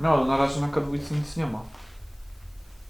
No, na razie na kadłubicy nic nie ma.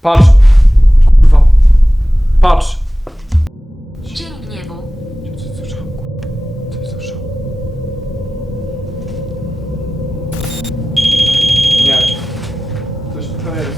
Patrz! Kurwa. Patrz! Dzień gniewu. Coś słyszałem, kurwa. Coś słyszałem. Nie. Coś tutaj jest.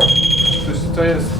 Coś tutaj jest.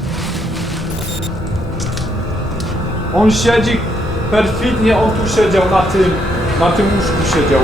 On siedzi perfidnie, on tu siedział na tym, na tym łóżku siedział.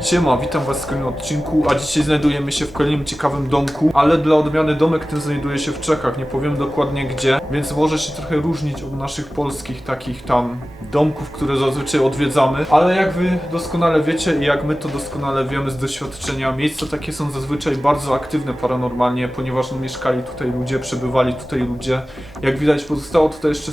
Siema, witam was w kolejnym odcinku, a dzisiaj znajdujemy się w kolejnym ciekawym domku, ale dla odmiany domek ten znajduje się w Czechach, nie powiem dokładnie gdzie, więc może się trochę różnić od naszych polskich takich tam domków, które zazwyczaj odwiedzamy, ale jak wy doskonale wiecie i jak my to doskonale wiemy z doświadczenia, miejsca takie są zazwyczaj bardzo aktywne paranormalnie, ponieważ no, mieszkali tutaj ludzie, przebywali tutaj ludzie. Jak widać pozostało tutaj jeszcze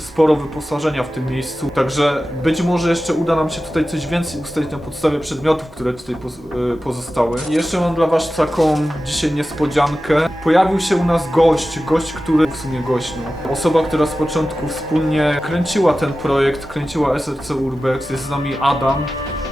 sporo wyposażenia w tym miejscu, także być może jeszcze uda nam się tutaj coś więcej ustalić na podstawie przedmiotów, które tutaj poz- y, pozostały. I jeszcze mam dla was taką dzisiaj niespodziankę. Pojawił się u nas gość, gość, który w sumie gość, no. Osoba, która z początku wspólnie kręciła ten projekt, kręciła SRC Urbex, jest z nami Adam,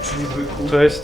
czyli Byku. Cześć.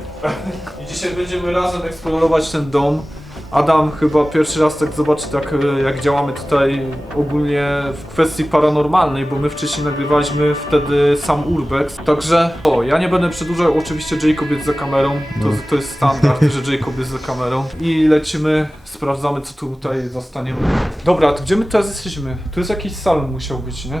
I dzisiaj będziemy razem eksplorować ten dom. Adam chyba pierwszy raz tak zobaczy, tak e, jak działamy tutaj ogólnie w kwestii paranormalnej, bo my wcześniej nagrywaliśmy wtedy sam Urbex. Także o, ja nie będę przedłużał, oczywiście Jacob jest za kamerą, to, to jest standard, że Jacob jest za kamerą. I lecimy, sprawdzamy co tutaj zastaniemy. Dobra, to gdzie my teraz jesteśmy? Tu jest jakiś salon musiał być, nie?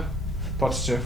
Patrzcie.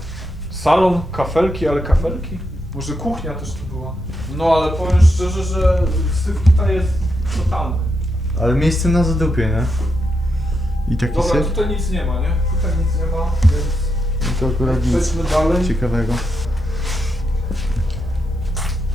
Salon, kafelki, ale kafelki? Może kuchnia też tu była. No ale powiem szczerze, że syf tutaj jest totalny. Ale miejsce na zadupie, nie? I taki Dobra, syf? tutaj nic nie ma, nie? Tutaj nic nie ma, więc To akurat nic przejdźmy dalej. ciekawego.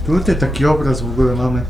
Tutaj taki obraz w ogóle mamy.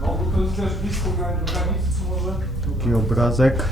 No bo to jest też blisko gran- granicy, co może... Taki obrazek.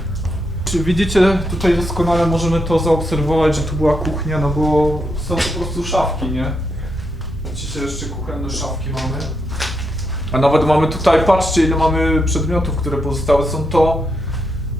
Czy widzicie, tutaj doskonale możemy to zaobserwować, że tu była kuchnia, no bo są po prostu szafki, nie? Widzicie, jeszcze kuchenne szafki mamy. A nawet mamy tutaj, patrzcie ile mamy przedmiotów, które pozostały. Są to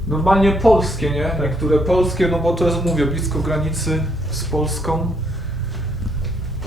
normalnie polskie, nie? Niektóre polskie, no bo to jest, mówię, blisko granicy z Polską.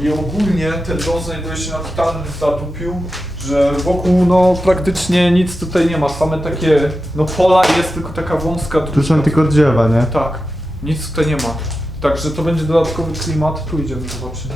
I ogólnie ten dom znajduje się na totalnym zatupiu, że wokół no praktycznie nic tutaj nie ma, same takie no pola jest tylko taka wąska Tu są tylko drzewa, nie? Tak, nic tutaj nie ma. Także to będzie dodatkowy klimat, tu idziemy zobaczymy.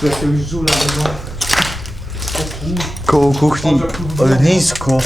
Tu jakiegoś żula będą. Koło kuchni, ale nisko.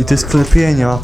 I te sklepienia.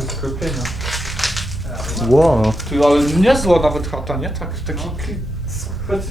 Wow. Ty, ale niezła nawet chata, nie? Tak, taki.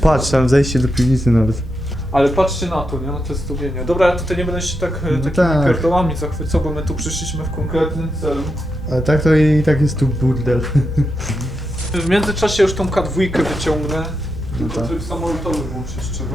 Patrz, tam zejście do piwnicy nawet. Ale patrzcie na to, nie? Na te zdobienia. Dobra, ja tutaj nie będę się tak, e, No takimi tak. pierdołami zachwycał, bo my tu przyszliśmy w konkretnym celu. Ale tak to i tak jest tu burdel. W międzyczasie już tą K2 wyciągnę. No Tylko tak. tryb samolotowy włączyć trzeba.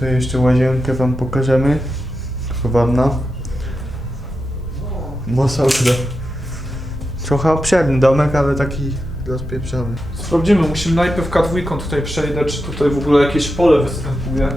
Tutaj jeszcze łazienkę wam pokażemy. Chowanna. Masakra. Trochę obszerny domek, ale taki rozpieprzony. Sprawdzimy, musimy najpierw K2 tutaj przejdę, czy tutaj w ogóle jakieś pole występuje.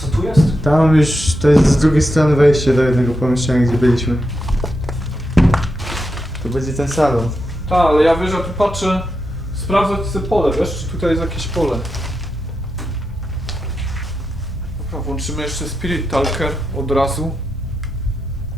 Co tu jest? Tam już to jest z drugiej strony wejście do jednego pomieszczenia, gdzie byliśmy. To będzie ten salon. Tak, ale ja wiesz, ja tu patrzę, sprawdzać sobie pole, wiesz, czy tutaj jest jakieś pole. Dobra, włączymy jeszcze Spirit Talker od razu.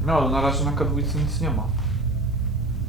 No, ale na razie na K2 nic nie ma.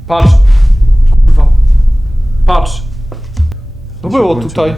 Patrz! Kurwa. Patrz! No było włączyło. tutaj.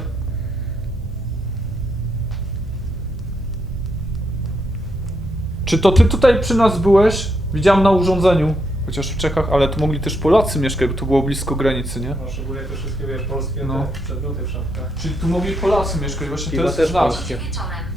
Czy to ty tutaj przy nas byłeś? Widziałem na urządzeniu. Chociaż w Czechach, ale tu mogli też Polacy mieszkać, bo to było blisko granicy, nie? No, szczególnie te wszystkie wiesz, polskie No. te przedmioty w szafkach. Czyli tu mogli Polacy mieszkać, właśnie to Piwo jest też znak. polskie. Wieczorem.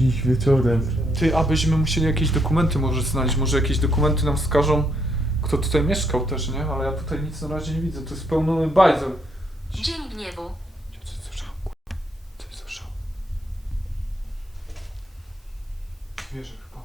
Dziś wieczorem. Ty, abyśmy musieli jakieś dokumenty może znaleźć, może jakieś dokumenty nam wskażą, kto tutaj mieszkał też, nie? Ale ja tutaj nic na razie nie widzę, to jest pełny bajzel. Dzień gniewu. Coś słyszałem, kurwa. Coś słyszałem. Zwierzę chyba.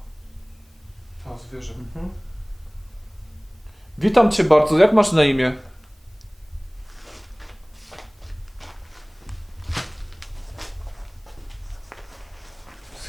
Ta, zwierzę. Witam cię bardzo, jak masz na imię?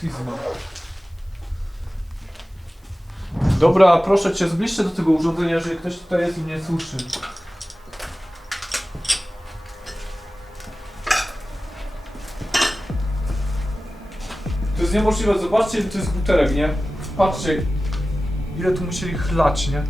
Schizma. Dobra, proszę cię, zbliż się do tego urządzenia, jeżeli ktoś tutaj jest i mnie słyszy. To jest niemożliwe, zobaczcie, to jest butelek, nie? Patrzcie, ile tu musieli chlać, nie?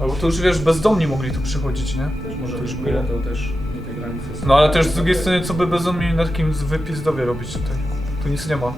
Albo to już wiesz, bezdomni mogli tu przychodzić, nie? Też może To już było. to też nie tej granicy są. No ale też z drugiej strony, co by bezdomni na takim wypizdowie robić tutaj? Tu nic nie ma.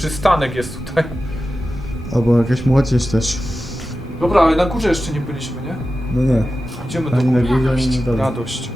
Przystanek jest tutaj. Albo jakaś młodzież też. Dobra, ale na górze jeszcze nie byliśmy, nie? No nie. Idziemy do Ani na góry. górze, ani na dole. Radość.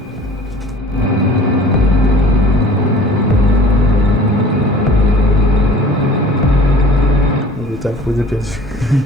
Mówię tak, pójdę pierwszy.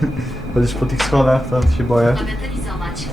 Chociaż po tych schodach, to się boję. Bagatelizować.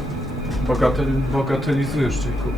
Bagateli bagatelizujesz, Jacob.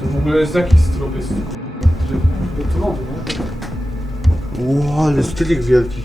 To w ogóle jest jaki strop jest? Betonowy, nie? Ło, ale stylik wielki.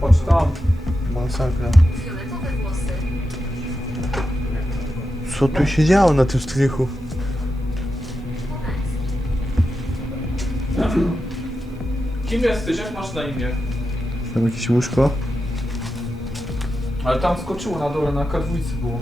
Patrz tam. Masakra. Co tu się działo na tym strychu? Kim jesteś? Jak masz na imię? Tam jakieś łóżko? Ale tam skoczyło na dole, na K2 było.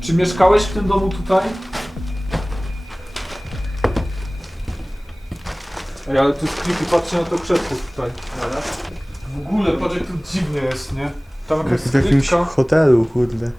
Czy mieszkałeś w tym domu tutaj? Ej, ale tu jest creepy, patrzcie na to krzesło tutaj. W ogóle, patrz jak to dziwnie jest, nie? Tam jakaś Jak w jakimś skrytka. hotelu, kurde.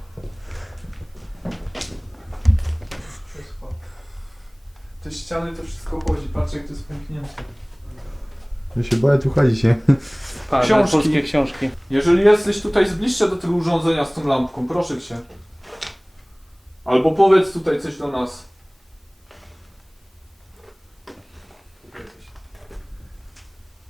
Te ściany to wszystko chodzi, patrz jak to jest pęknięte. Ja się boję tu chodzić, nie? Tak, Książki. polskie książki. Jeżeli jesteś tutaj się do tego urządzenia z tą lampką, proszę cię. Albo powiedz tutaj coś do nas.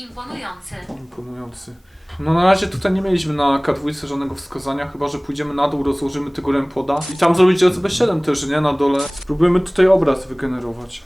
Imponujące. Imponujący. No na razie tutaj nie mieliśmy na K2 żadnego wskazania, chyba że pójdziemy na dół, rozłożymy tego rempoda. I tam zrobić SB7 też, nie? Na dole. Spróbujemy tutaj obraz wygenerować.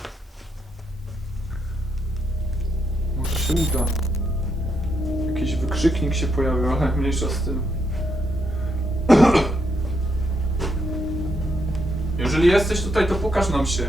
Może się uda. Jakiś wykrzyknik się pojawił, ale mniejsza z tym. Jeżeli jesteś tutaj, to pokaż nam się.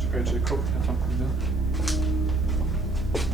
Czekaj, Jacob, ja tam pójdę.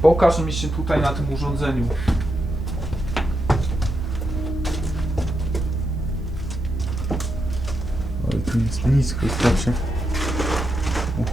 Pokaż mi się tutaj na tym urządzeniu. Ale tu jest nisko strasznie.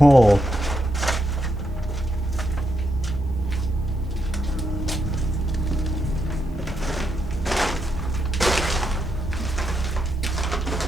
Oho.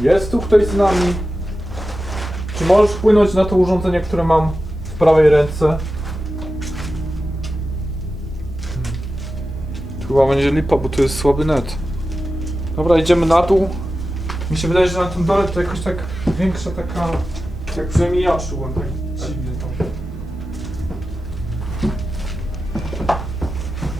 Jest tu ktoś z nami? Czy możesz wpłynąć na to urządzenie, które mam w prawej ręce? Chyba będzie lipa, bo tu jest słaby net. Dobra, idziemy na dół. Mi się wydaje, że na tym dole to jakoś tak większa taka... Jak przynajmniej ja czułem, tak dziwnie to.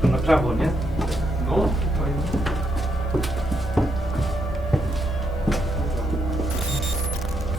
Tu na prawo, nie? No, tutaj.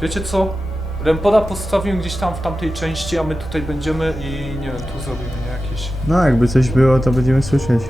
Wiecie co? Rempoda postawiłem gdzieś tam w tamtej części, a my tutaj będziemy i nie wiem, tu zrobimy nie, jakieś... No, jakby coś było, to będziemy słyszeć.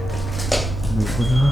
Dobra.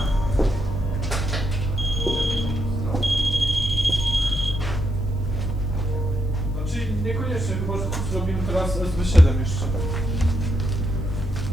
Znaczy niekoniecznie, chyba że tu zrobimy teraz SB7 jeszcze.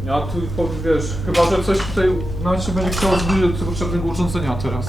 Ja tu powiem, wiesz, chyba że coś tutaj nawet się będzie chciało zbliżyć do tego przedniego urządzenia teraz.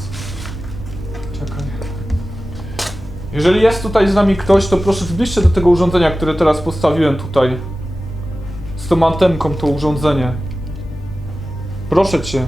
Jeżeli jest tutaj z nami ktoś, to proszę zbliżcie do tego urządzenia, które teraz postawiłem tutaj. Z tą antenką to urządzenie. Proszę cię.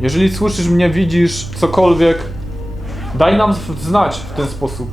Jeżeli słyszysz mnie, widzisz cokolwiek, daj nam znać w ten sposób.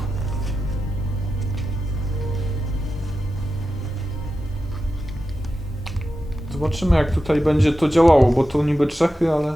Zobaczymy jak tutaj będzie to działało, bo to niby Czechy, ale...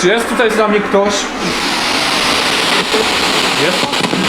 Czy jest tutaj z nami ktoś?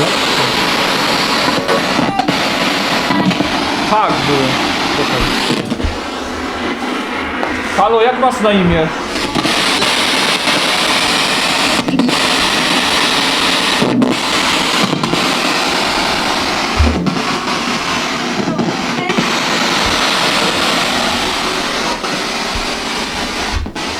Jest? Tak, był. Czekaj. Halo, jak masz na imię?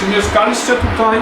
Czy mieszkaliście tutaj?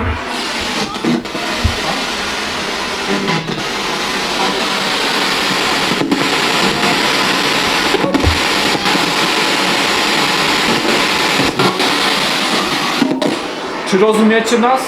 Czy rozumiecie nas?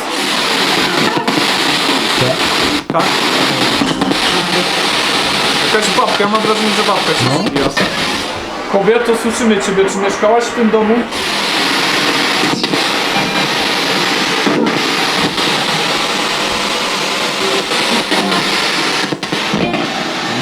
Tak? Jakaś babka, ja mam wrażenie, że babka się no. zbija. Kobieto, słyszymy ciebie. Czy mieszkałaś w tym domu?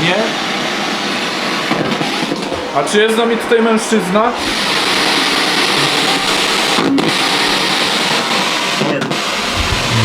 Nie? A czy jest z nami tutaj mężczyzna?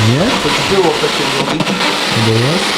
Nie? Coś było takiego. Bo jest?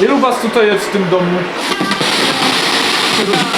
Ilu was tutaj jest w tym domu?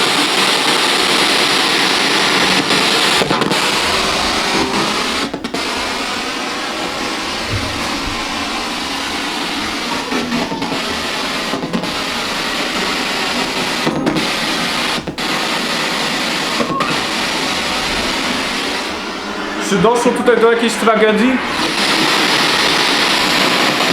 Czy doszło tutaj do jakiejś tragedii?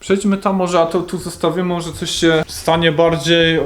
Przejdźmy tam może, a to tu zostawimy, może coś się stanie bardziej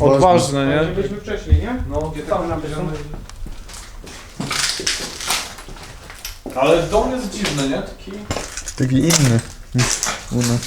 odważne, nie? Byliśmy wcześniej, nie? No, Gdzie tam napisane? Ale dom jest dziwny, nie? Taki... Taki inny niż u nas.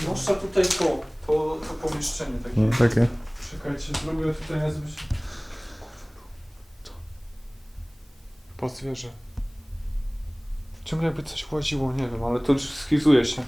Zwłaszcza tutaj to, to, to pomieszczenie takie. No, takie. Czekajcie, zrobię tutaj nazwę się... Po zwierzę. Ciągle jakby coś łaziło, nie wiem, ale to już schizuje się.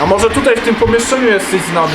A może tutaj w tym pomieszczeniu jesteś z nami?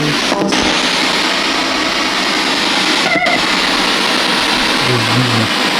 To jest dziwne.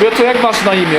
Kobieto, jak masz na imię?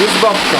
Jest babka.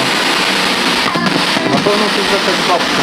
Na pewno to jest babka.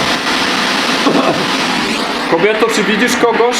Kobieto, czy widzisz kogoś?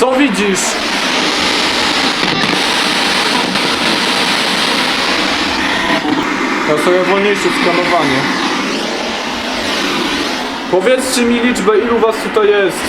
Co widzisz? Ja sobie wolniejsze skanowanie. Powiedzcie mi liczbę, ilu was tutaj jest.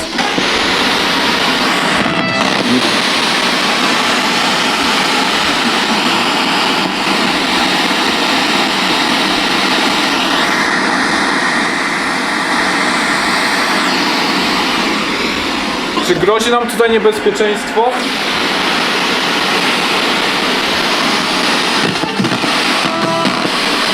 Czy grozi nam tutaj niebezpieczeństwo?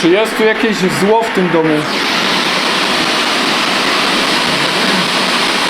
Czy jest tu jakieś zło w tym domu?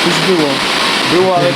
Już było. Było, ale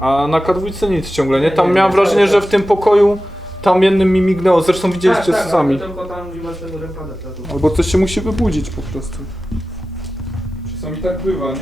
A na kadwójce nic ciągle, nie? Tam miałem wrażenie, że w tym pokoju tam jednym mi mignęło, zresztą widzieliście tak, sami. tylko tam gdzie masz tego rempada. Albo coś się musi wybudzić po prostu. Czasami tak bywa, nie?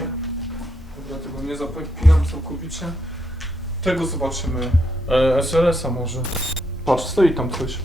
Dobra, tego nie zapinam całkowicie. Tego zobaczymy. E, SLS-a może. Patrz, stoi tam coś.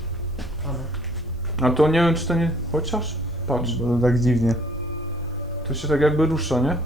A to nie wiem, czy to nie... Chociaż? Patrz, Bo to tak dziwnie. to się tak jakby rusza? Nie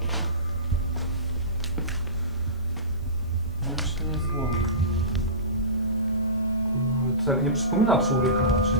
tak nie przypomina człowieka raczej.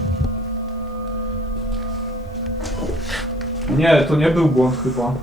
Nie, to nie był błąd chyba.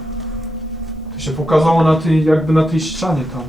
To się pokazało na tej, jakby na tej ścianie tam.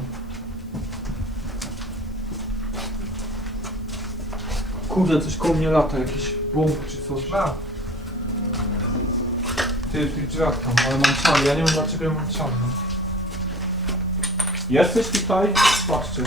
Kurde, coś koło mnie lata, jakiś błąd czy coś. A, Ty, tych drzwiach tam, ale mam czarny, ja nie wiem dlaczego ja mam czarny. Jesteś tutaj? Patrzcie.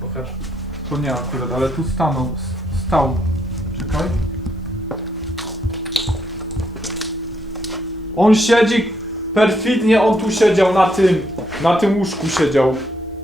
pokaż. To nie akurat, ale tu stanął, s- stał. Czekaj. On siedzi perfidnie, on tu siedział na tym, na tym łóżku siedział.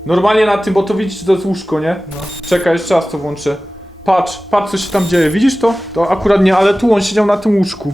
Normalnie na tym, bo to widzicie, to jest łóżko, nie? No. Czekaj, jeszcze raz to włączę. Patrz, patrz co się tam dzieje, widzisz to? To akurat nie, ale tu on siedział na tym łóżku.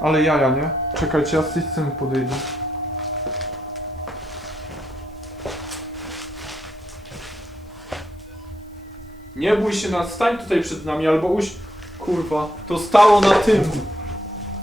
Ale jaja, nie? Czekajcie, ja z tej sceny podejdę. Nie bój się nas, stań tutaj przed nami, albo uś... Kurwa, to stało na tym.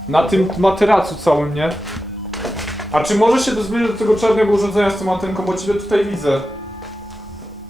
Na tym materacu całym, nie? A czy możesz się zbliżyć do tego czarnego urządzenia z tą antenką, bo ciebie tutaj widzę.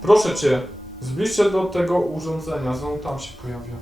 Proszę cię, zbliż się do tego urządzenia, znowu tam się pojawia.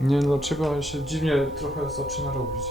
Nie wiem dlaczego, ale się dziwnie trochę zaczyna robić.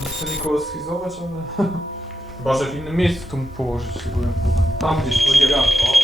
Nie chcę nikogo schizować, ale... Chyba, że w innym miejscu mógł położyć tego rękowania. Tam gdzieś będzie wiatr, o.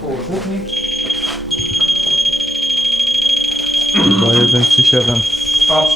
Połóż kuchni. Chyba 1 czy 7. Patrz.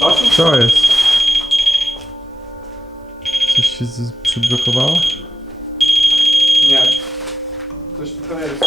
Patrz? Co jest? Coś się z- przyblokowało? Nie. Coś tutaj jest.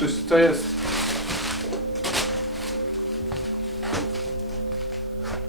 Coś tutaj jest.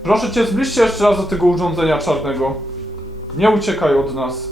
Proszę cię, zbliż się jeszcze raz do tego urządzenia czarnego. Nie uciekaj od nas.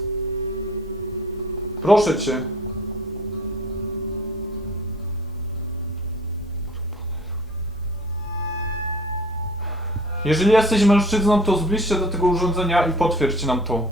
Proszę cię. Jeżeli jesteś mężczyzną, to zbliż się do tego urządzenia i potwierdź nam to.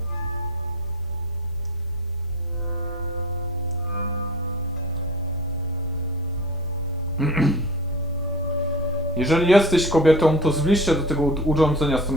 Jeżeli jesteś kobietą, to zbliż się do tego urządzenia z tą.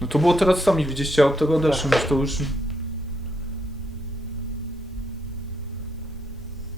No to było teraz sami widzieliście, od tego odeszłem, już to już...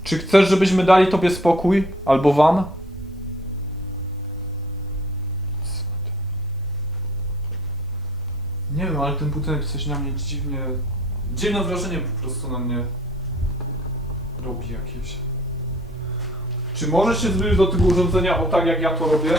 Czy chcesz, żebyśmy dali tobie spokój? Albo wam? Nie wiem, ale ten budynek coś na mnie dziwnie... Dziwne wrażenie po prostu na mnie robi jakieś. Czy możesz się zbliżyć do tego urządzenia o tak jak ja to robię?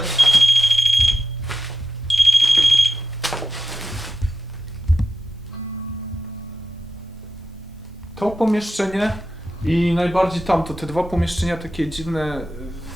To pomieszczenie i najbardziej tamto, te dwa pomieszczenia takie dziwne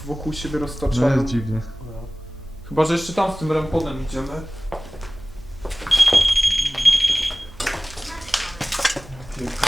wokół siebie No roztaczają. jest dziwnie. Chyba, że jeszcze tam z tym remponem idziemy.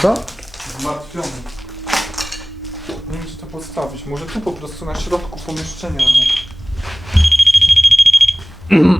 Co? Zmartwiony. Nie wiem, gdzie to postawić. Może tu po prostu na środku pomieszczenia. No.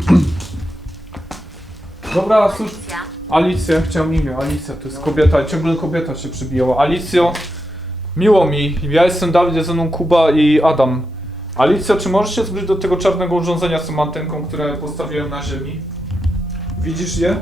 Dobra. Policja. Alicja, ja chciałem imię. Alicja, to jest kobieta. Ciągle kobieta się przybijała. Alicjo, miło mi. Ja jestem Dawid, jest ze mną Kuba i Adam. Alicjo, czy możesz się zbliżyć do tego czarnego urządzenia z tą antenką, które postawiłem na ziemi? Widzisz je?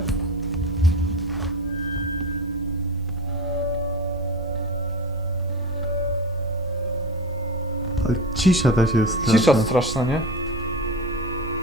Cisza też jest. Cisza straszna. straszna, nie?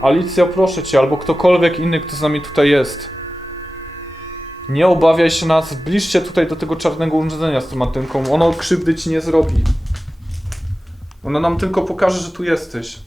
Alicja, proszę cię, albo ktokolwiek inny, kto z nami tutaj jest. Nie obawiaj się nas, zbliż się tutaj do tego czarnego urządzenia z tą. Ono krzywdy ci nie zrobi. Ono nam tylko pokaże, że tu jesteś.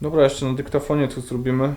Dobra, jeszcze na dyktafonie tu zrobimy.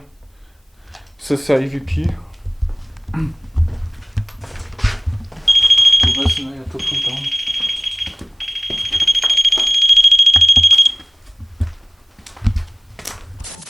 Sesja EVP. Tu ja to.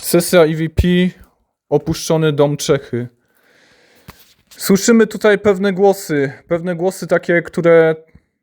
Sesja EVP, opuszczony dom Czechy. Słyszymy tutaj pewne głosy, pewne głosy takie, które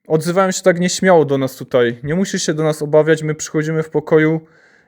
odzywają się tak nieśmiało do nas tutaj. Nie musisz się do nas obawiać, my przychodzimy w pokoju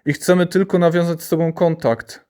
i chcemy tylko nawiązać z tobą kontakt.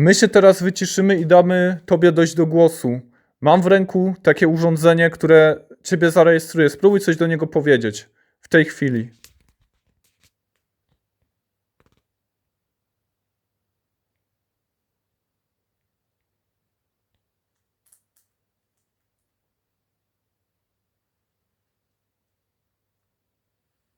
My się teraz wyciszymy i damy tobie dojść do głosu. Mam w ręku takie urządzenie, które ciebie zarejestruje. Spróbuj coś do niego powiedzieć w tej chwili.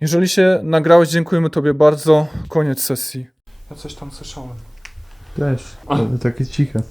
Jeżeli się nagrałeś, dziękujemy Tobie bardzo. Koniec sesji. Ja coś tam słyszałem. Też, ale takie ciche.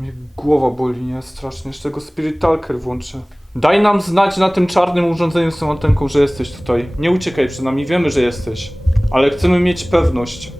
Mnie głowa boli, nie? Strasznie. Jeszcze tego Spirit Talker włączę. Daj nam znać na tym czarnym urządzeniu z tą antenką, że jesteś tutaj. Nie uciekaj przed nami, wiemy, że jesteś. Ale chcemy mieć pewność.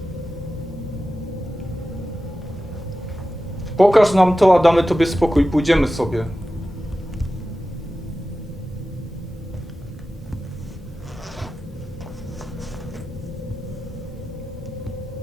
Pokaż nam to, a damy tobie spokój. Pójdziemy sobie.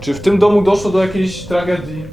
Czy w tym domu doszło do jakiejś tragedii?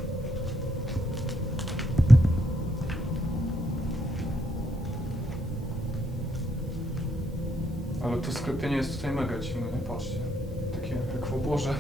Ale to sklepienie jest tutaj mega dziwne, nie patrzcie. Takie jak w oborze.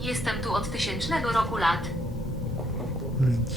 Jestem tu od tysięcznego roku lat.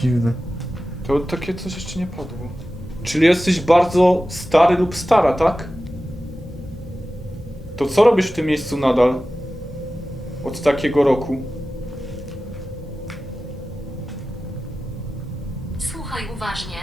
Dziwne. To takie coś jeszcze nie padło. Czyli jesteś bardzo stary lub stara, tak? To co robisz w tym miejscu nadal? Od takiego roku? Słuchaj uważnie.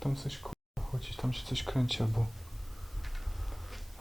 Tam coś kurwa chodzi, tam się coś kręci albo...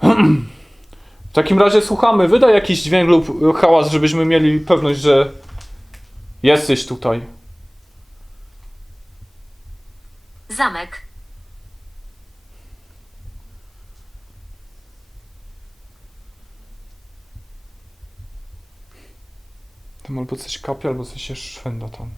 W takim razie słuchamy, wydaj jakiś dźwięk lub hałas, żebyśmy mieli pewność, że jesteś tutaj. Zamek. Tam albo coś kapie, albo coś się szwenda tam.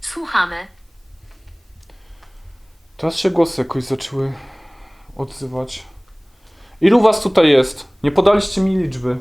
Słuchamy. Teraz się głosy jakoś zaczęły odzywać. Ilu was tutaj jest? Nie podaliście mi liczby.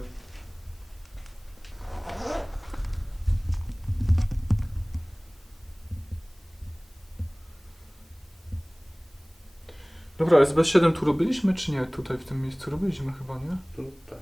Dobra, SB7 tu robiliśmy, czy nie? Tutaj w tym miejscu robiliśmy chyba, nie? Tu, tak.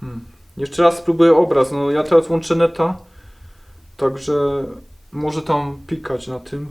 Hmm. Jeszcze raz spróbuję obraz. No ja teraz łączę neta, także może tam pikać na tym.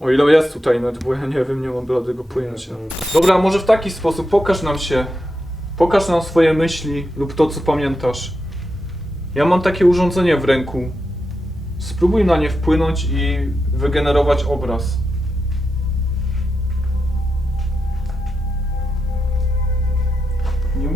O ile jest tutaj net, bo ja nie wiem, nie mam bladego pojęcia. Dobra, może w taki sposób, pokaż nam się. Pokaż nam swoje myśli lub to, co pamiętasz. Ja mam takie urządzenie w ręku. Spróbuj na nie wpłynąć i wygenerować obraz.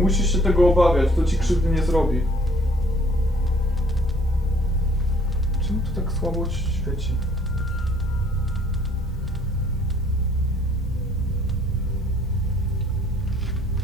Musisz się tego obawiać, to ci krzywdy nie zrobi. Czemu to tak słabo świeci?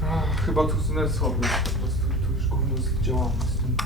Ach, chyba tu net słaby po prostu, tu już gówno zdziałamy z tym.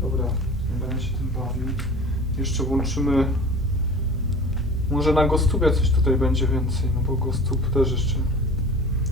Dobra, nie będę się tym bawił. Jeszcze łączymy... Może na Gostubie coś tutaj będzie więcej, no bo Gostub też jeszcze...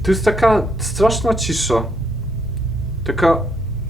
To jest taka straszna cisza. Taka.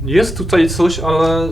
Jest tutaj coś, ale.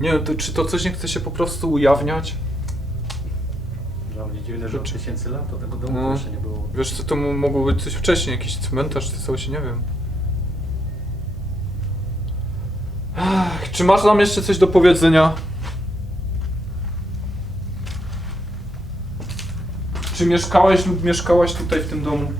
Nie wiem, to, czy to coś nie chce się po prostu ujawniać? Dla mnie dziwne, że od tysięcy lat to tego domu No. jeszcze nie było. Wiesz, co to mo- mogło być coś wcześniej, jakiś cmentarz czy coś, nie wiem. Ach, czy masz nam jeszcze coś do powiedzenia? Czy mieszkałeś lub mieszkałaś tutaj w tym domu?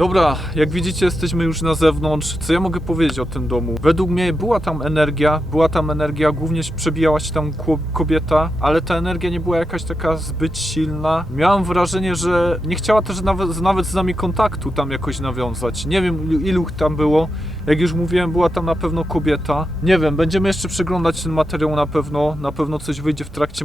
Dobra, jak widzicie, jesteśmy już na zewnątrz. Co ja mogę powiedzieć o tym domu? Według mnie była tam energia, była tam energia, głównie przebijała się tam kobieta, ale ta energia nie była jakaś taka zbyt silna. Miałem wrażenie, że nie chciała też nawet, nawet z nami kontaktu tam jakoś nawiązać. Nie wiem, ilu- tam było. Jak już mówiłem, była tam na pewno kobieta. Nie wiem, będziemy jeszcze przeglądać ten materiał na pewno. Na pewno coś wyjdzie w trakcie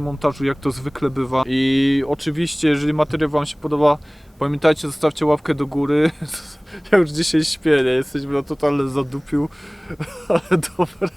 montażu, jak to zwykle bywa. I oczywiście, jeżeli materiał Wam się podoba, pamiętajcie, zostawcie łapkę do góry. Ja już dzisiaj śpię, nie? Jesteśmy na totalnym zadupiu. Ale dobra.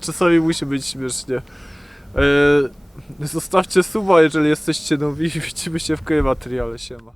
Czasami musi być śmiesznie. Eee, zostawcie suba, jeżeli jesteście nowi. Widzimy się w kolejnym materiale. Siema.